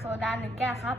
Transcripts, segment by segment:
โซดาหนึ่งแก้วครับ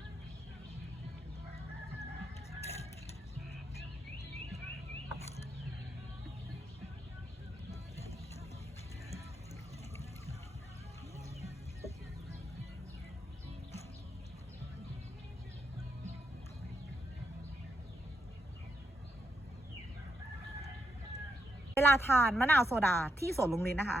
เวลาทานมะนาวโซดาที่สวนลุงลินนะคะ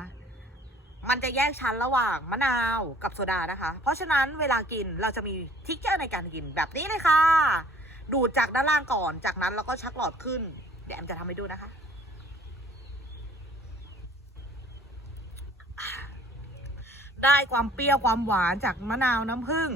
มันจะแยกชั้นระหว่างมะนาวกับโซดานะคะ เพราะฉะนั้นเวลากินเราจะมีทิกเจอร์ในการกินแบบนี้เลยค่ะ ดูดจากด้านล่างก่อน จากนั้นเราก็ชักหลอดขึ้น เดี๋ยวแอมจะทำให้ดูนะคะ ได้ความเปรี้ยวความหวานจากมะนาวน้ำผึ้ง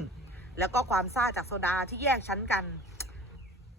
แล้วก็ความซ่าจากโซดาที่แยกชั้นกัน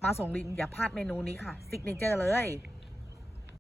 มาส่งลินอย่าพลาดเมนูนี้ค่ะซิกเนเจอร์เลย